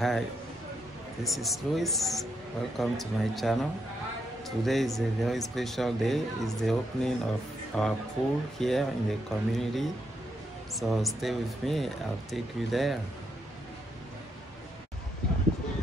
Hi, this is Louis. Welcome to my channel. Today is a very special day. It's the opening of our pool here in the community. So stay with me. I'll take you there.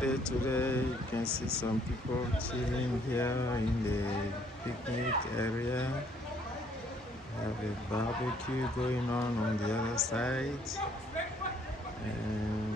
Today, today you can see some people chilling here in the picnic area. Have a barbecue going on on the other side. And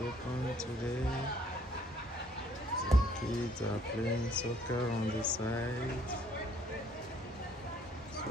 open today. Some kids are playing soccer on the side. So,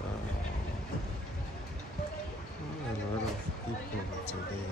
a lot of people today.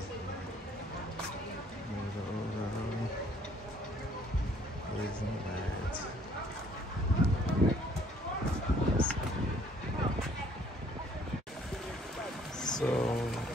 And all around is light. So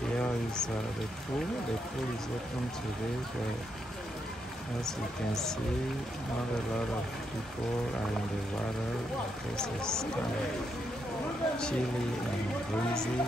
here is uh, the pool. The pool is open today, but as you can see, not a lot of people are in the water because it's kind of chilly and breezy.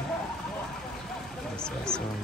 I saw some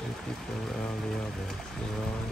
few people earlier, but they all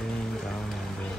laying down on the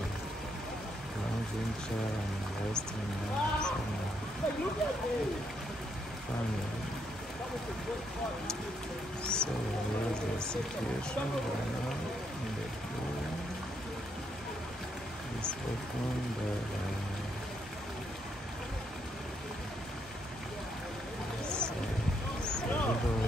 lounging chair and resting. Some family. So here's the situation right now in the pool. It's open, but uh, uh,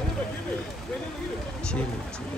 today.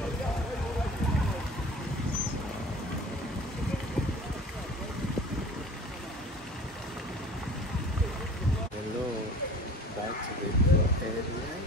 Hello, back to the pool area.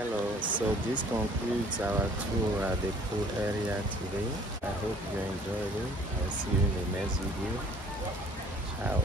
Hello, so this concludes our tour at the pool area today. I hope you enjoyed it. I'll see you in the next video. Ciao.